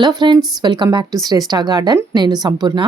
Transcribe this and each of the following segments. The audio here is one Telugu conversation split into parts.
Hello friends welcome back to Shreshta garden. నేను సంపూర్ణ.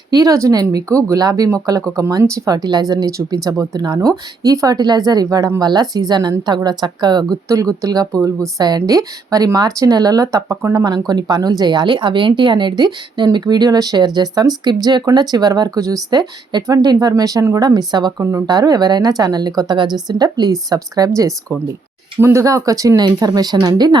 ఈరోజు నేను మీకు గులాబీ మొక్కలకు ఒక మంచి ఫర్టిలైజర్ని చూపించబోతున్నాను. ఈ ఫర్టిలైజర్ ఇవ్వడం వల్ల సీజన్ అంతా కూడా చక్కగా గుత్తులు గుత్తులుగా పూలు పూస్తాయండి. మరి మార్చి నెలలో తప్పకుండా మనం కొన్ని పనులు చేయాలి. అవేంటి అనేది నేను మీకు వీడియోలో షేర్ చేస్తాను. స్కిప్ చేయకుండా చివరి వరకు చూస్తే ఎటువంటి ఇన్ఫర్మేషన్ కూడా మిస్ అవ్వకుండా ఉంటారు. ఎవరైనా ఛానల్ని కొత్తగా చూస్తుంటే ప్లీజ్ సబ్స్క్రైబ్ చేసుకోండి. ముందుగా ఒక చిన్న ఇన్ఫర్మేషన్ అండి. నా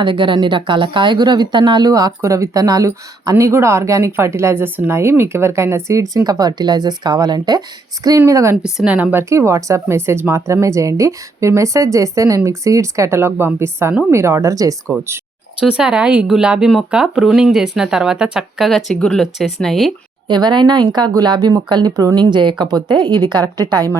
దగ్గర అన్ని రకాల కాయగూర విత్తనాలు ఆకుకూర విత్తనాలు అన్నీ కూడా ఆర్గానిక్ ఫర్టిలైజర్స్ ఉన్నాయి. మీకు ఎవరికైనా సీడ్స్ ఇంకా ఫర్టిలైజర్స్ కావాలంటే స్క్రీన్ మీద కనిపిస్తున్న నెంబర్కి వాట్సాప్ మెసేజ్ మాత్రమే చేయండి. మీరు మెసేజ్ చేస్తే నేను మీకు సీడ్స్ కేటలాగ్ పంపిస్తాను. మీరు ఆర్డర్ చేసుకోవచ్చు. చూసారా? ఈ గులాబీ మొక్క ప్రూనింగ్ చేసిన తర్వాత చక్కగా చిగురులు వచ్చేసినాయి. ఎవరైనా ఇంకా గులాబీ ముక్కల్ని ప్రూనింగ్ చేయకపోతే ఇది కరెక్ట్ టైం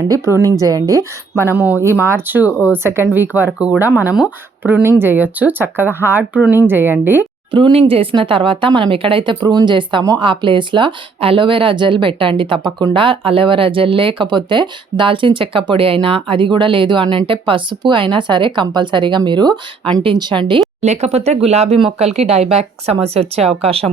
అండి ప్రూనింగ్ చేయండి. మనము ఈ మార్చు సెకండ్ వీక్ వరకు కూడా మనము ప్రూనింగ్ చేయొచ్చు. చక్కగా హార్డ్ ప్రూనింగ్ చేయండి. ప్రూనింగ్ చేసిన తర్వాత మనం ఎక్కడైతే ప్రూన్ చేస్తామో ఆ ప్లేస్లో అలోవెరా జెల్ పెట్టండి తప్పకుండా. అలోవెరా జెల్ లేకపోతే దాల్చిన చెక్క పొడి అయినా అది కూడా లేదు అని అంటే పసుపు అయినా సరే కంపల్సరీగా మీరు అంటించండి. లేకపోతే గులాబీ మొక్కలకి డైబ్యాక్ సమస్య వచ్చే అవకాశం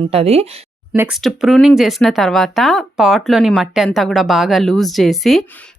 ఉంటుంది. నెక్స్ట్ ప్రూనింగ్ చేసిన తర్వాత పాట్లోని మట్టి అంతా కూడా బాగా లూజ్ చేసి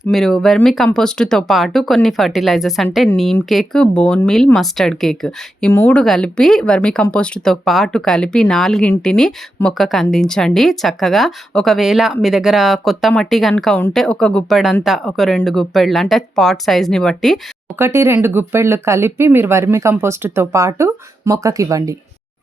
మీరు వెర్మి కంపోస్ట్తో పాటు కొన్ని ఫర్టిలైజర్స్ అంటే neem cake bone meal mustard cake ఈ మూడు కలిపి వెర్మి కంపోస్ట్తో పాటు కలిపి నాలుగింటిని మొక్కకు అందించండి. చక్కగా ఒకవేళ మీ దగ్గర కొత్త మట్టి కనుక ఉంటే ఒక గుప్పెడంతా ఒక రెండు గుప్పెళ్ళు అంటే పాట్ సైజ్ని బట్టి ఒకటి రెండు గుప్పెళ్ళు కలిపి మీరు వర్మి కంపోస్ట్తో పాటు మొక్కకి ఇవ్వండి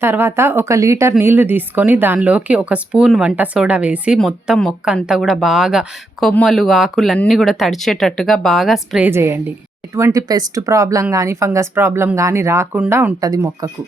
తర్వాత ఒక లీటర్ నీళ్ళు తీసుకొని దానిలోకి ఒక స్పూన్ వంట సోడా వేసి మొత్తం మొక్క అంతా కూడా బాగా కొమ్మలు ఆకులన్నీ కూడా తడిచేటట్టుగా బాగా స్ప్రే చేయండి. ఎటువంటి పెస్ట్ ప్రాబ్లం కానీ ఫంగస్ ప్రాబ్లం కానీ రాకుండా ఉంటుంది మొక్కకు.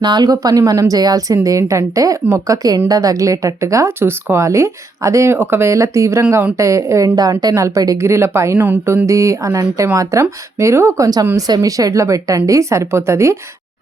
నాలుగో పని మనం చేయాల్సింది ఏంటంటే మొక్కకి ఎండ తగిలేటట్టుగా చూసుకోవాలి. అదే ఒకవేళ తీవ్రంగా ఉంటే ఎండ అంటే నలభై డిగ్రీల పైన ఉంటుంది అని అంటే మాత్రం మీరు కొంచెం సెమీ షేడ్లో పెట్టండి సరిపోతుంది.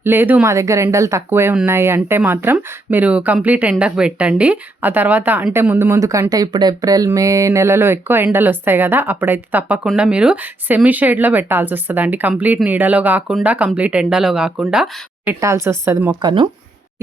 లేదు మా దగ్గర ఎండలు తక్కువే ఉన్నాయి అంటే మాత్రం మీరు కంప్లీట్ ఎండకు పెట్టండి. ఆ తర్వాత అంటే ముందు ముందు కంటే ఇప్పుడు ఏప్రిల్ మే నెలలో ఎక్కువ ఎండలు వస్తాయి కదా అప్పుడైతే తప్పకుండా మీరు సెమీ షేడ్లో పెట్టాల్సి వస్తుంది కంప్లీట్ నీడలో కాకుండా కంప్లీట్ ఎండలో కాకుండా పెట్టాల్సి వస్తుంది మొక్కను.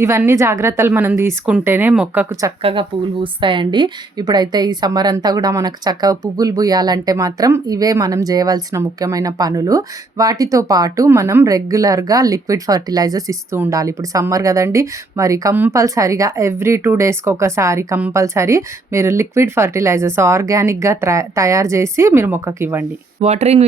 ఇవన్నీ జాగ్రత్తలు మనం తీసుకుంటేనే మొక్కకు చక్కగా పువ్వులు పూస్తాయండి. ఇప్పుడైతే ఈ సమ్మర్ అంతా కూడా మనకు చక్కగా పువ్వులు పూయాలంటే మాత్రం ఇవే మనం చేయవలసిన ముఖ్యమైన పనులు. వాటితో పాటు మనం రెగ్యులర్గా లిక్విడ్ ఫర్టిలైజర్స్ ఇస్తూ ఉండాలి. ఇప్పుడు సమ్మర్ కదండి మరి కంపల్సరీగా ఎవ్రీ టూ డేస్కి ఒకసారి కంపల్సరీ మీరు లిక్విడ్ ఫర్టిలైజర్స్ ఆర్గానిక్గా తయారు చేసి మీరు మొక్కకి ఇవ్వండి. వాటరింగ్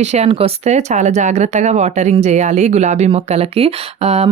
విషయానికి వస్తే చాలా జాగ్రత్తగా వాటరింగ్ చేయాలి గులాబీ మొక్కలకి.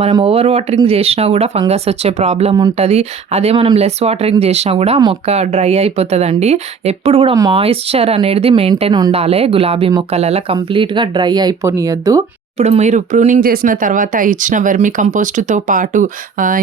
మనం ఓవర్ వాటరింగ్ చేసినా కూడా ఫంగస్ వచ్చే ప్రాబ్లం ఉంటుంది. అదే మనం లెస్ వాటరింగ్ చేసినా కూడా మొక్క డ్రై అయిపోతుందండి. ఎప్పుడు కూడా మాయిశ్చర్ అనేది మెయింటైన్ ఉండాలి. గులాబీ మొక్కలలో కంప్లీట్గా డ్రై అయిపోనియద్దు. ఇప్పుడు మీరు ప్రూనింగ్ చేసిన తర్వాత ఇచ్చిన వెర్మి కంపోస్ట్తో పాటు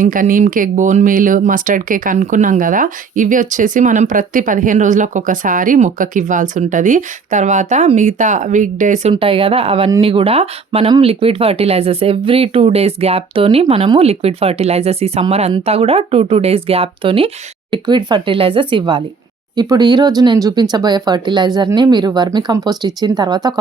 ఇంకా neem cake bone meal mustard cake అనుకున్నాం కదా ఇవి వచ్చేసి మనం ప్రతి పదిహేను రోజులకు ఒకసారి మొక్కకి ఇవ్వాల్సి ఉంటుంది. తర్వాత మిగతా వీక్ డేస్ ఉంటాయి కదా అవన్నీ కూడా మనం liquid fertilisers every two days గ్యాప్తోని మనము లిక్విడ్ ఫర్టిలైజర్స్ ఈ సమ్మర్ అంతా కూడా టూ టూ డేస్ గ్యాప్తోని లిక్విడ్ ఫర్టిలైజర్స్ ఇవ్వాలి. ఇప్పుడు ఈరోజు నేను చూపించబోయే ఫర్టిలైజర్ని మీరు వర్మి కంపోస్ట్ ఇచ్చిన తర్వాత ఒక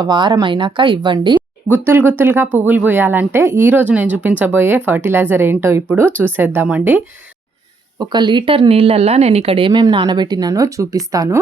వారం అయినాక ఇవ్వండి. గుత్తులు గుత్తులుగా పువ్వులు పోయాలంటే ఈరోజు నేను చూపించబోయే ఫర్టిలైజర్ ఏంటో ఇప్పుడు చూసేద్దామండి. ఒక లీటర్ నీళ్ళల్లో నేను ఇక్కడ ఏమేమి నానబెట్టినానో చూపిస్తాను.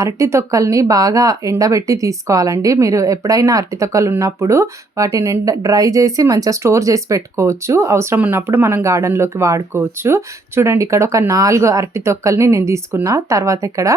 అరటి తొక్కల్ని బాగా ఎండబెట్టి తీసుకోవాలండి. మీరు ఎప్పుడైనా అరటి తొక్కలు ఉన్నప్పుడు వాటిని ఎండ డ్రై చేసి మంచిగా స్టోర్ చేసి పెట్టుకోవచ్చు. అవసరం ఉన్నప్పుడు మనం గార్డెన్లోకి వాడుకోవచ్చు. చూడండి ఇక్కడ ఒక నాలుగు అరటి తొక్కల్ని నేను తీసుకున్నా. తర్వాత ఇక్కడ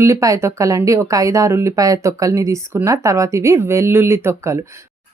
ఉల్లిపాయ తొక్కలండి. ఒక ఐదారు ఉల్లిపాయ తొక్కల్ని తీసుకున్న. తర్వాత ఇవి వెల్లుల్లి తొక్కలు.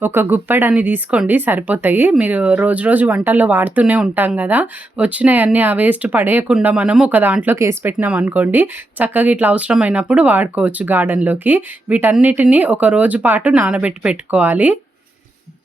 ఒక గుప్పెడని తీసుకోండి సరిపోతాయి. మీరు రోజు రోజు వంటల్లో వాడుతూనే ఉంటాం కదా. వచ్చినాయన్నీ ఆ వేస్ట్ పడేయకుండా మనం ఒక దాంట్లోకి వేసి పెట్టినాం అనుకోండి చక్కగా ఇట్లా అవసరమైనప్పుడు వాడుకోవచ్చు గార్డెన్లోకి. వీటన్నిటిని ఒక రోజు పాటు నానబెట్టి పెట్టుకోవాలి.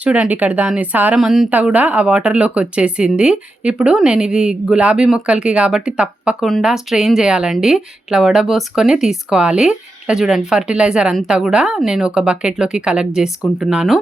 చూడండి ఇక్కడ దాని సారం అంతా కూడా ఆ వాటర్లోకి వచ్చేసింది. ఇప్పుడు నేను ఇవి గులాబీ మొక్కలకి కాబట్టి తప్పకుండా స్ట్రెయిన్ చేయాలండి. ఇట్లా వడబోసుకొని తీసుకోవాలి. ఇట్లా చూడండి ఫర్టిలైజర్ అంతా కూడా నేను ఒక బకెట్లోకి కలెక్ట్ చేసుకుంటున్నాను.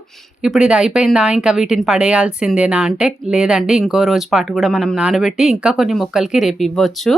ఇప్పుడు ఇది అయిపోయిందా? ఇంకా వీటిని పడేయాల్సిందేనా అంటే లేదండి. ఇంకో రోజు పాటు కూడా మనం నానబెట్టి ఇంకా కొన్ని మొక్కలకి రేపు ఇవ్వచ్చు.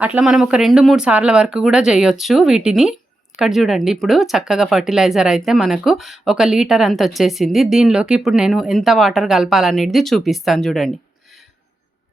అట్లా మనం ఒక రెండు మూడు సార్ల వరకు కూడా చేయొచ్చు వీటిని. ఇక్కడ చూడండి ఇప్పుడు చక్కగా ఫర్టిలైజర్ అయితే మనకు ఒక లీటర్ అంత వచ్చేసింది. దీనిలోకి ఇప్పుడు నేను ఎంత వాటర్ కలపాలనేది చూపిస్తాను చూడండి.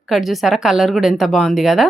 ఇక్కడ చూసారా కలర్ కూడా ఎంత బాగుంది కదా.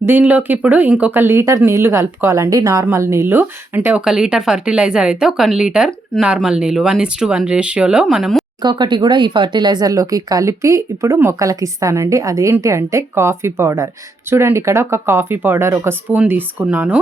దీనిలోకి ఇప్పుడు ఇంకొక లీటర్ నీళ్ళు కలుపుకోవాలండి నార్మల్ నీళ్ళు. అంటే ఒక లీటర్ ఫర్టిలైజర్ అయితే ఒక లీటర్ నార్మల్ నీళ్ళు వన్ ఇస్ టు వన్ రేషియోలో మనము ఇంకొకటి కూడా ఈ ఫర్టిలైజర్లోకి కలిపి ఇప్పుడు మొక్కలకి ఇస్తానండి అదేంటి అంటే కాఫీ పౌడర్. చూడండి ఇక్కడ ఒక కాఫీ పౌడర్ ఒక స్పూన్ తీసుకున్నాను.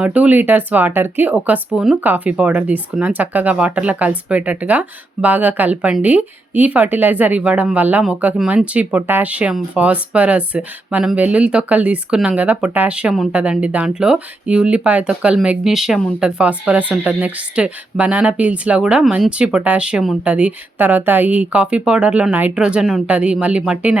టూ లీటర్స్ వాటర్కి ఒక స్పూన్ కాఫీ పౌడర్ తీసుకున్నాను. చక్కగా వాటర్లో కలిసిపోయేటట్టుగా బాగా కలపండి. ఈ ఫర్టిలైజర్ ఇవ్వడం వల్ల మొక్కకి మంచి పొటాషియం ఫాస్ఫరస్ మనం వెల్లుల్లి తొక్కలు తీసుకున్నాం కదా పొటాషియం ఉంటుందండి దాంట్లో. ఈ ఉల్లిపాయ తొక్కలు మెగ్నీషియం ఉంటుంది ఫాస్ఫరస్ ఉంటుంది. నెక్స్ట్ బనానా పీల్స్లో కూడా మంచి పొటాషియం ఉంటుంది. తర్వాత ఈ కాఫీ పౌడర్లో నైట్రోజన్ ఉంటుంది మళ్ళీ మట్టిని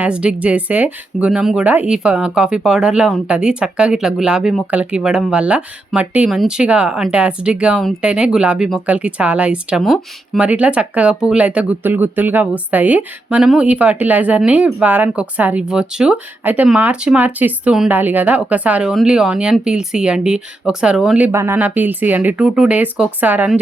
యాసిడిక్ చేసే గుణం కూడా ఈ కాఫీ పౌడర్లో ఉంటుంది. చక్కగా ఇట్లా గులాబీ మొక్కలకి ఇవ్వడం వల్ల మట్టి మంచిగా అంటే యాసిడిక్గా ఉంటేనే గులాబీ మొక్కలకి చాలా ఇష్టము. మరి ఇట్లా చక్కగా పూలు అయితే గుత్తులు గుత్తులుగా పూస్తాయి. మనము ఈ ఫర్టిలైజర్ని వారానికి ఒకసారి ఇవ్వచ్చు. అయితే మార్చి మార్చి ఇస్తూ ఉండాలి కదా. ఒకసారి ఓన్లీ ఆనియన్ పీల్స్ ఇవ్వండి ఒకసారి ఓన్లీ బనానా పీల్స్ ఇవ్వండి టూ టూ డేస్కి ఒకసారి అని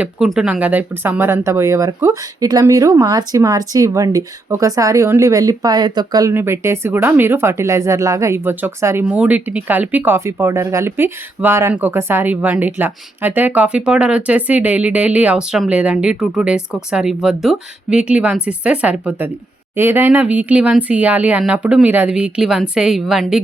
చెప్పుకుంటున్నాం కదా ఇప్పుడు సమ్మర్ అంతా పోయే వరకు. ఇట్లా మీరు మార్చి మార్చి మార్చి ఇవ్వండి. ఒకసారి ఓన్లీ వెల్లిపాయ తొక్కల్ని పెట్టేసి కూడా మీరు ఫర్టిలైజర్ లాగా ఇవ్వచ్చు. ఒకసారి మూడింటిని కలిపి కాఫీ పౌడర్ కలిపి వారానికి ఒకసారి ఇవ్వండి ఇట్లా. అయితే కాఫీ పౌడర్ వచ్చేసి డైలీ డైలీ అవసరం లేదండి. టూ టూ డేస్కి ఒకసారి ఇవ్వద్దు. వీక్లీ వన్స్ ఇస్తే సరిపోతుంది. ఏదైనా వీక్లీ వన్స్ ఇవ్వాలి అన్నప్పుడు మీరు అది వీక్లీ వన్సే ఇవ్వండి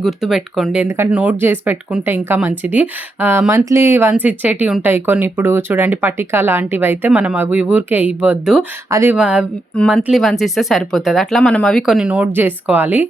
గుర్తుపెట్టుకోండి. ఎందుకంటే నోట్ చేసి పెట్టుకుంటే ఇంకా మంచిది. మంత్లీ వన్స్ ఇచ్చేటివి ఉంటాయి కొన్ని. ఇప్పుడు చూడండి పటిక లాంటివి అయితే మనం అవి ఊరికే ఇవ్వద్దు. అది మంత్లీ వన్స్ ఇస్తే సరిపోతుంది. అట్లా మనం అవి కొన్ని నోట్ చేసుకోవాలి.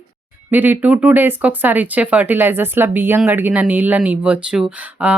మీరు ఈ టూ టూ డేస్కి ఒకసారి ఇచ్చే ఫర్టిలైజర్స్లో బియ్యం కడిగిన నీళ్ళని ఇవ్వచ్చు.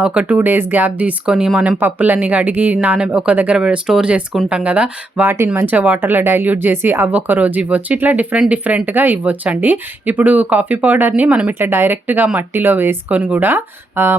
ఒక టూ డేస్ గ్యాప్ తీసుకొని మనం పప్పులన్నీ కడిగి నాన ఒక దగ్గర స్టోర్ చేసుకుంటాం కదా వాటిని మంచిగా వాటర్లో డైల్యూట్ చేసి అవి ఒక రోజు ఇవ్వచ్చు. ఇట్లా డిఫరెంట్ డిఫరెంట్గా ఇవ్వచ్చు అండి ఇప్పుడు కాఫీ పౌడర్ని మనం ఇట్లా డైరెక్ట్గా మట్టిలో వేసుకొని కూడా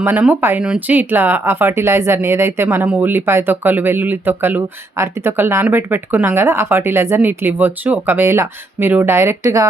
మనము పైనుంచి ఇట్లా ఆ ఫర్టిలైజర్ని ఏదైతే మనము ఉల్లిపాయ తొక్కలు వెల్లుల్లి తొక్కలు అరటి తొక్కలు నానబెట్టి పెట్టుకున్నాం కదా ఆ ఫర్టిలైజర్ని ఇట్లా ఇవ్వచ్చు. ఒకవేళ మీరు డైరెక్ట్గా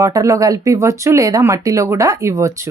వాటర్లో కలిపి కలిపి ఇవ్వచ్చు లేదా మట్టిలో కూడా ఇవ్వచ్చు.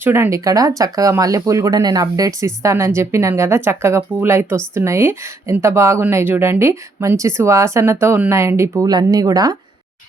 చూడండి ఇక్కడ చక్కగా మల్లెపూలు కూడా నేను అప్డేట్స్ ఇస్తానని చెప్పినాను కదా చక్కగా పూలు అయితే వస్తున్నాయి. ఎంత బాగున్నాయి చూడండి. మంచి సువాసనతో ఉన్నాయండి పూలన్నీ కూడా.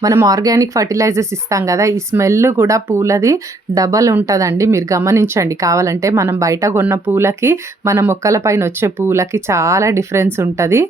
మనం ఆర్గానిక్ ఫర్టిలైజర్స్ ఇస్తాం కదా ఈ స్మెల్ కూడా పూలది డబల్ ఉంటుందండి. మీరు గమనించండి కావాలంటే మనం బయట కొన్న పూలకి మన మొక్కల పైన వచ్చే పూలకి చాలా డిఫరెన్స్ ఉంటుంది.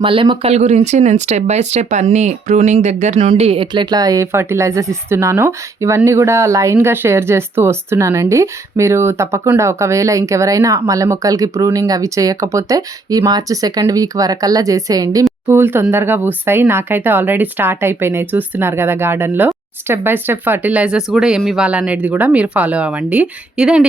మల్లె మొక్కల గురించి నేను స్టెప్ బై స్టెప్ అన్నీ ప్రూనింగ్ దగ్గర నుండి ఎట్లెట్లా ఏ ఫర్టిలైజర్స్ ఇస్తున్నానో ఇవన్నీ కూడా లైన్గా షేర్ చేస్తూ వస్తున్నానండి. మీరు తప్పకుండా ఒకవేళ ఇంకెవరైనా మల్లె మొక్కలకి ప్రూనింగ్ అవి చేయకపోతే ఈ మార్చ్ సెకండ్ వీక్ వరకల్లా చేసేయండి. పూలు తొందరగా పూస్తాయి. నాకైతే ఆల్రెడీ స్టార్ట్ అయిపోయినాయి. చూస్తున్నారు కదా గార్డెన్లో. స్టెప్ బై స్టెప్ ఫర్టిలైజర్స్ కూడా ఏమి ఇవ్వాలనేది కూడా మీరు ఫాలో అవ్వండి. ఇదండి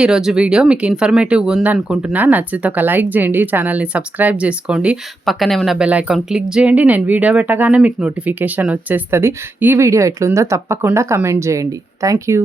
ఈరోజు వీడియో. మీకు ఇన్ఫర్మేటివ్ ఉందనుకుంటున్నా నచ్చితే ఒక లైక్ చేయండి ఛానల్ని సబ్స్క్రైబ్ చేసుకోండి. పక్కనే ఉన్న బెల్ ఐకాన్ క్లిక్ చేయండి. నేను వీడియో పెట్టగానే మీకు నోటిఫికేషన్ వచ్చేస్తుంది. ఈ వీడియో ఎట్లుందో తప్పకుండా కమెంట్ చేయండి. Thank you.